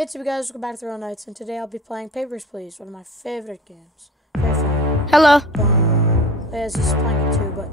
Hey, up, guys? Welcome back to Throw Nights, and today I'll be playing Papers, Please, one of my favorite games. Hello. Boom. Yes, he's playing it too, but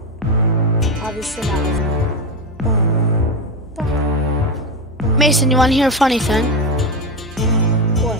obviously not with me. Boom. Boom. Mason, you want to hear a funny thing? What?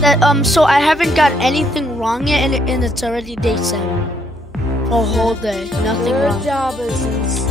That um, so I haven't got anything wrong yet, and, and it's already day seven. A whole day, nothing Good wrong. job, Aziz.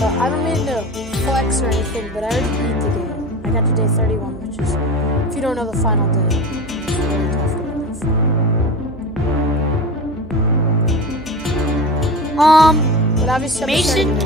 But I don't mean to flex or anything, but I already beat the game. I got to day 31, which is, if you don't know the final day, it's really tough to get. Um, But obviously, Mason?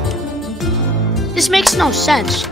this makes no sense.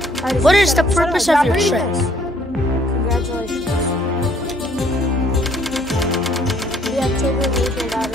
What is the up, shut up. purpose of your trip? this. Congratulations. The October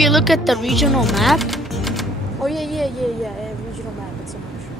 you look at the regional map, Oh yeah, yeah, yeah, yeah. yeah regional map. It's in Russia.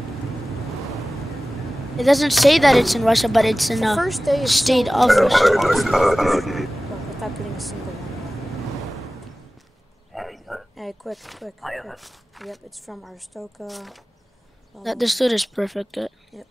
it doesn't say that it's in Russia, but it's in The a first day is state so of Russia. Without getting a single one. Hey, quick, quick, quick. Yep, it's from Arstotzka. That this dude is perfect. At. Yep.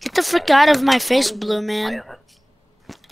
Get the frick out of my face, blue man.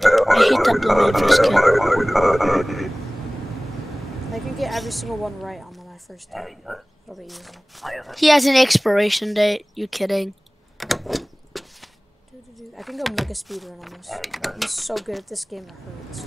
I hate that blue man face kid. I can get every single one right on my first day. It'll be easy. He has an expiration date. You kidding? I can go mega speedrun on this. I'm so good at this game, it hurts.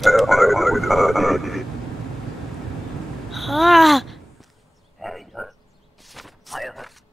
Ah.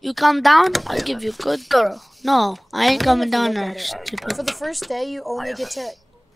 You come down, I'll give you good girl. No, I ain't coming down there, stupid. For the first day, you only get to,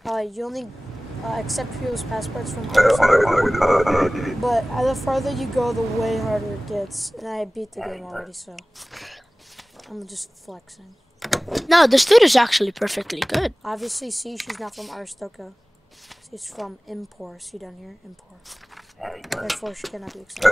uh, you only uh, accept people's passports from Arstotzka. But uh, the farther you go, the way harder it gets. And I beat the game already, so I'm just flexing. No, this dude is actually perfectly good. Obviously, see, she's not from Arstotzka. She's from Impor. See down here, Impor. Therefore, she cannot be accepted.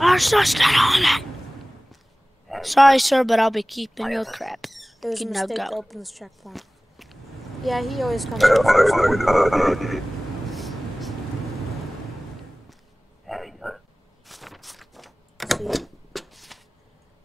I'm on it. Sorry, sir, but I'll be keeping your crap. It was a Okay, now mistake to open this checkpoint. Yeah, he always comes in first. See?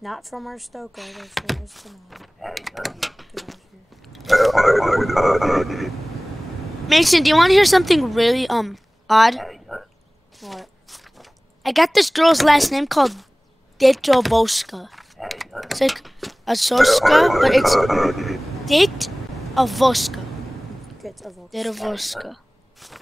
Not from Arstotzka, therefore it's the Get out of here. Mason, do you want to hear something really um odd? What? I got this girl's last name called Detrovoska. It's like a Soska, but it's Date of Voska. Get a. Um,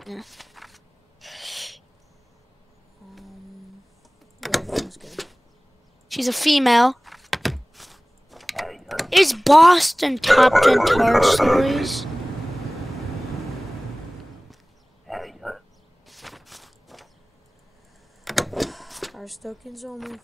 yeah. She's a female. Is Boston top 10 card stories? Only.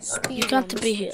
Speed You got to be here.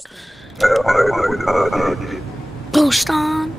Boston.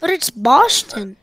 But it's Boston.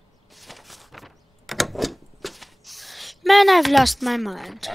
Man, I've lost my mind.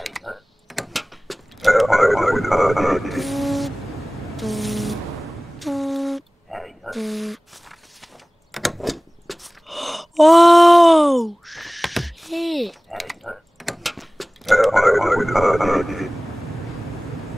Oh shit!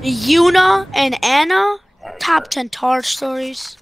Yuna and Anna, top ten tar stories.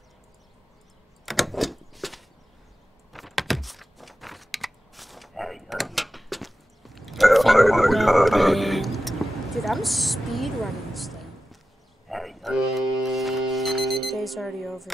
Dude, I'm speed running this thing. Day's already over.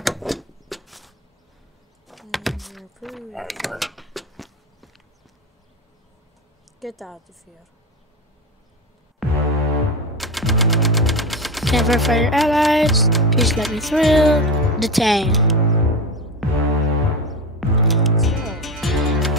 Mm, and. Get out of here. Can't verify your allies. Please let me through. Detain.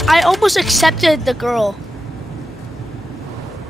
I almost accepted the girl.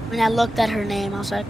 When I looked at her name, I was like,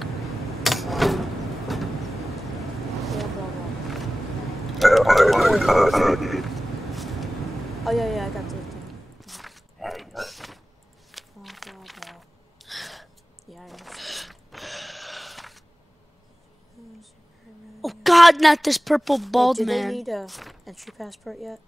Oh yeah, yeah, I got the thing. Blah, blah, blah. Yeah, I understand. Oh God, not this purple Wait, bald do man. they need a entry passport yet?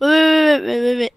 Wait, wait, wait, wait, wait, wait.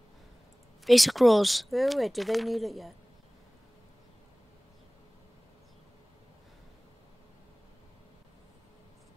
Basic rules. Wait, wait, wait, do they need it yet?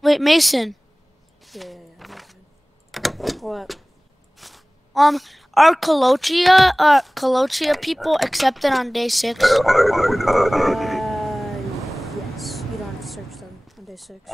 Wait, Mason. Yeah, yeah, yeah. What? Um, are Kolechia, uh, Kolechia people accepted on day six? Uh, yes. You don't have to search them on day six.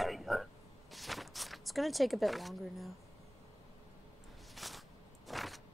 It's gonna take a bit longer now.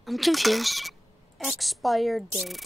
I'm confused. Expired date.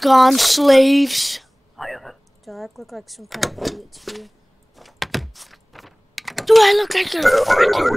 Gone slaves. Do I look like some kind of idiot to you? Do I look like your freaking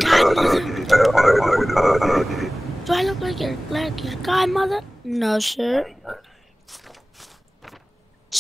godmother? Do I look like your like your godmother? No, sir.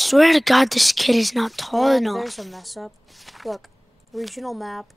Swear to God, this kid is not tall Yeah, enough. There's a mess up. Look, regional map.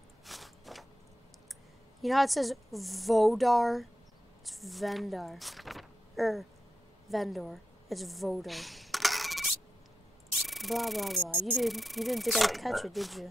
You know how it says Vodar? It's Vendar. Er, Vendor. It's Vodar. Blah blah blah. You didn't you didn't think I'd catch it, did you?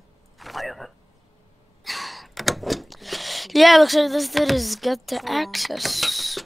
Yeah, looks like this dude has got the access.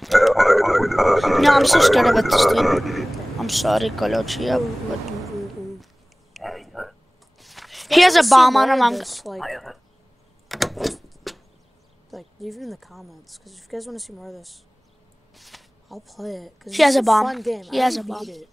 No, I'm so scared about this dude. I'm sorry, Kolechia, but. He has a bomb on him. I'm this, like, like, leave it in the comments, because if you guys want to see more of this, I'll play it. Cause He has a bomb. Fun game. He I has a bomb. It,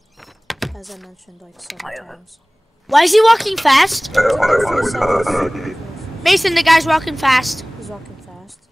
as I mentioned like seven times. Why is he walking fast? It took me a few seconds. Mason, the guy's walking fast. He's walking fast.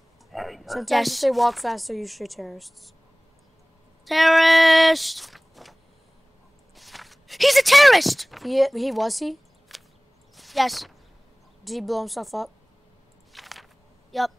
Sometimes Yes. if they walk fast, they're usually terrorists. Terrorist. He's a terrorist. He he was he? Yes. Did he blow himself up? Yep.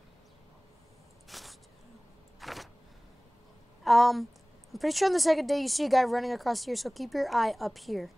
Um, I'm pretty sure on the second day you see a guy running across here, so keep your eye up here.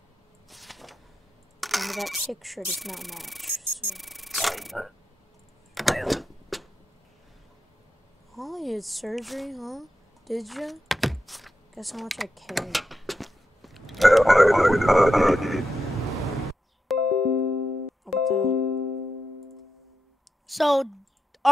And that picture does not match. So. Oh, you had surgery, huh? Did you? Guess how much I care.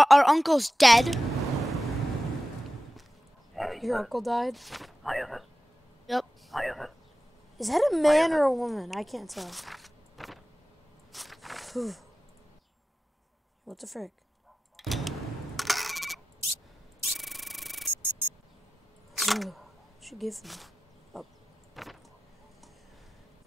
Our, our uncle's dead. Your uncle died? Yep. Is that a man or a woman? I can't tell. Phew. What the frick? Ugh, Should give me. Oh.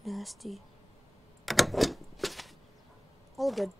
Nasty. All good.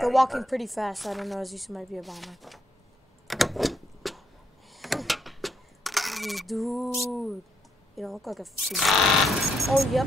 They're walking pretty fast. I don't know. As you might be a bomber. Dude. You don't look like a. Oh, yep.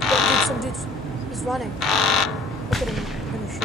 Yep, dude, some dude's. He's running. Look at him. I'm gonna shoot.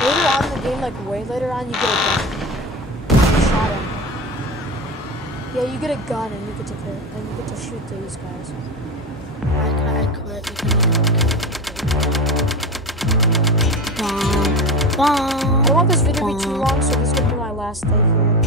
Later on in the game, like way later on, you get a gun. You shot him. Yeah, you get a gun and you get to kill, and you get to shoot these guys. I, I quit. Bomb. Bomb. I don't want this video to be too long, so this is gonna be my last day here.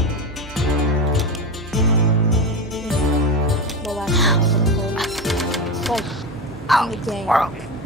The last day I'm gonna play. Like, in the game.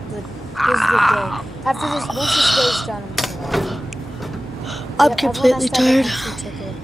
The, this is the day. After this, once this day is done, I'm I'm Yep, completely has to have an tired. entry ticket.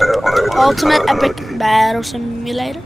Ultimate Epic Battle Simulator.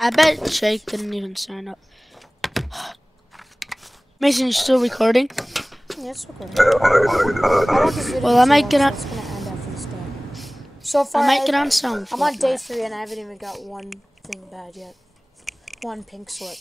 I bet Jake didn't even sign up. Mason, you still recording? Yeah, it's okay. I want this video Well, I might get on- gonna end after this day. So far, I might get on sound. I'm on day three and I haven't even got one thing bad yet. One pink slip.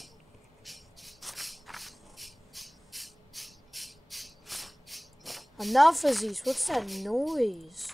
Enough of these. What's that noise?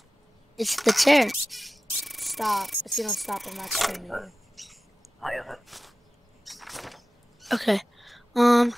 It's the chair. Stop. If you don't stop, I'm not streaming you. Okay. Um.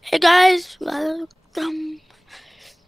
Hey guys, welcome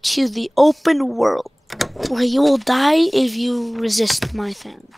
to the open world where you will die if you resist my thing.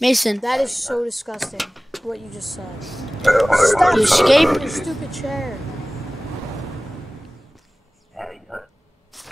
Mason, That is so disgusting. What you just said. Stop You escape? your stupid chair. I'm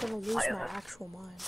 gonna lose my actual mind.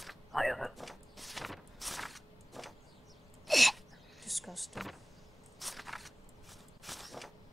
Disgusting.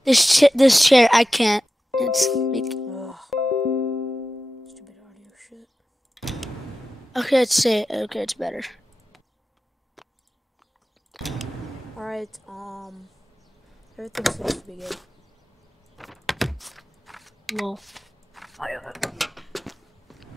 this ch- this chair I can't. It's make- okay. It's say okay. It's better. Alright, um. Everything seems to be good. Lol.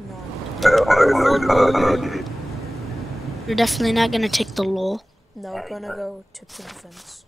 No, You're definitely not gonna take the lol. no, gonna go to defense. fence.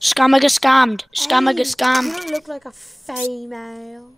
Scamma get scammed. Scamma Hey, get You scammed. don't look like a female.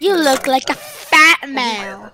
You look like a fat male.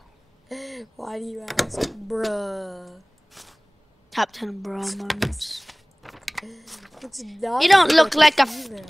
Why do you ask? Bruh. Top ten bro moments. It's not You don't look like a- female.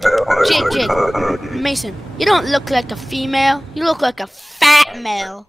Jig, Jig, Mason. You don't look like a female. You look like a fat male.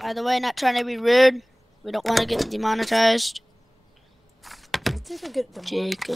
By the way, not trying to be rude. We don't want to get demonetized. You think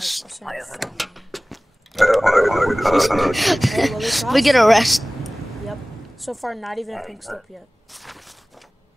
We get arrested. Yep. So far, not even a pink slip yet.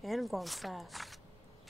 And I'm going fast.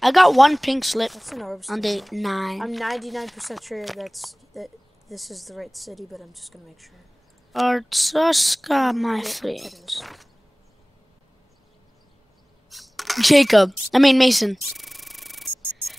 I got one pink slip That's an orb. on day nine. I'm 99% sure that's that this is the right city, but I'm just gonna make sure. Arstotzka, my Yep, it friends. Jacob. I mean Mason.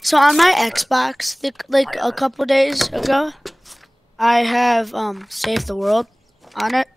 So on my Xbox, the, like a couple days ago, I have um saved the world on it,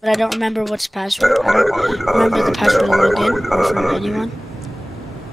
but I don't remember what's password. I don't remember the password to log in or from anyone.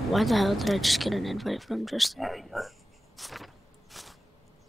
Why the hell did I just get an invite from Justin?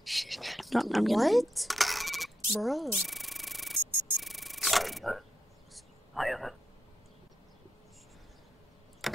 Shit. No, I'm getting What? Bro.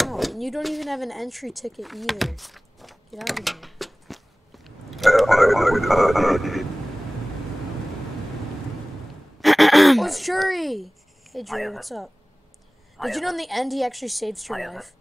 Oh, and you don't even have an entry ticket either. Get out of here. oh, it's Jorji! Hey, Jorji, what's up? Did you know in the end he actually saves your life?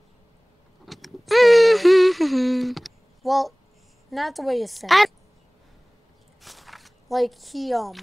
Well, not the way you think. I- Like he um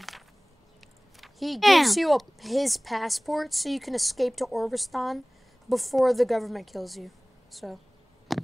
he gives you a, his passport so you can escape to Obristan before the government kills you. So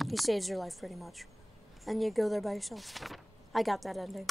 he saves your life pretty much, and you go there by yourself. I got that ending.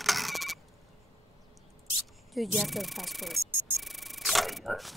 Dude, you have to have a passport.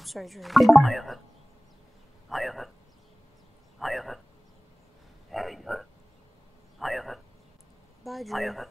Sorry, Drew. Bye, Drew.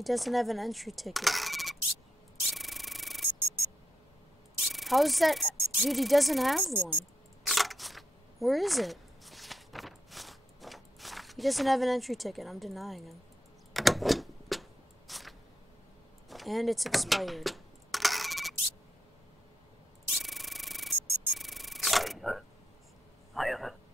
He doesn't have an entry ticket. How is that? Dude, he doesn't have one. Where is it? He doesn't have an entry ticket. I'm denying him. And it's expired.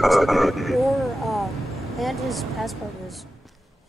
Or, uh, and his passport is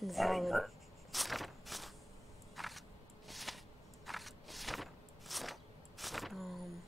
invalid. Um,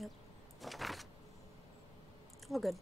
yep. All good.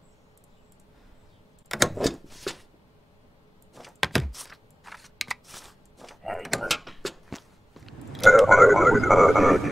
I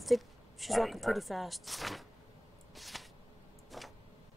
think she's walking pretty fast.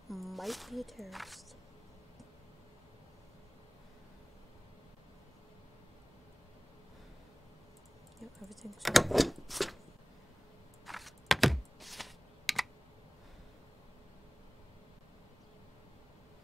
Might be a terrorist. everything. So.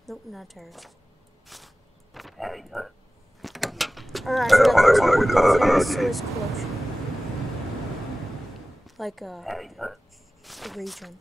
Nope, not a terrorist. Alright. Like, a, the region.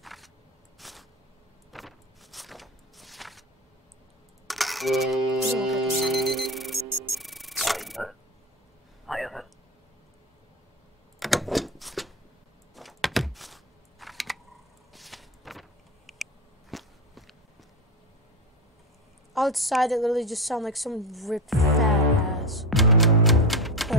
Outside, it literally just sounded like some ripped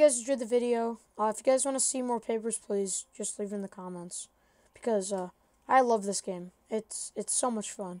guys enjoyed the video. Uh, if you guys want to see more papers, please just leave in the comments. Because, uh, I love this game. It's, it's so much fun.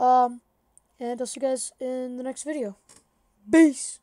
Um, and I'll see you guys in the next video. Peace!